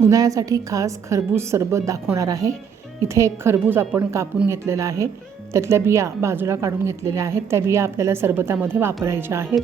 उन्हाळ्यासाठी खास खरबूज सरबत दाखवणार आहे. इथे एक खरबूज आपण कापून घेतलेला आहे. त्यातल्या बिया बाजूला काढून घेतलेल्या आहेत. त्या बिया आपल्याला सरबतामध्ये वापरायच्या आहेत.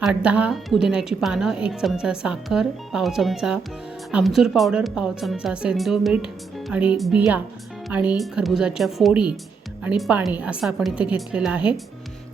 आठ दहा पुदिन्याची पानं एक चमचा साखर पाव चमचा आमचूर पावडर पाव चमचा सेंदो मीठ आणि बिया आणि खरबुजाच्या फोडी आणि पाणी असं आपण इथे घेतलेलं आहे.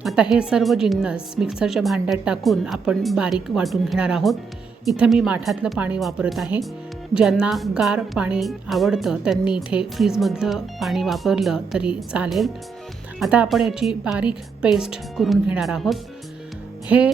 आता हे सर्व जिन्नस मिक्सरच्या भांड्यात टाकून आपण बारीक वाटून घेणार आहोत. इथं मी माठातलं पाणी वापरत आहे. ज्यांना गार पाणी आवडतं त्यांनी इथे फ्रीजमधलं पाणी वापरलं तरी चालेल. आता आपण याची बारीक पेस्ट करून घेणार आहोत. हे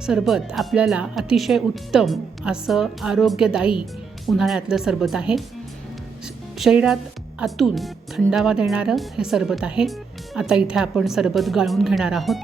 सरबत आपल्याला अतिशय उत्तम असं आरोग्यदायी उन्हाळ्यातलं सरबत आहे. शरीरात आतून थंडावा देणारं हे सरबत आहे. आता इथे आपण सरबत गाळून घेणार आहोत.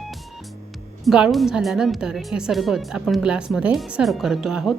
गाळून झाल्यानंतर हे सरबत आपण ग्लासमध्ये सर्व करतो आहोत.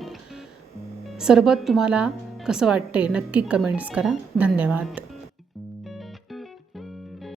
सरबत तुम्हाला कसं वाटते नक्की कमेंट्स करा. धन्यवाद.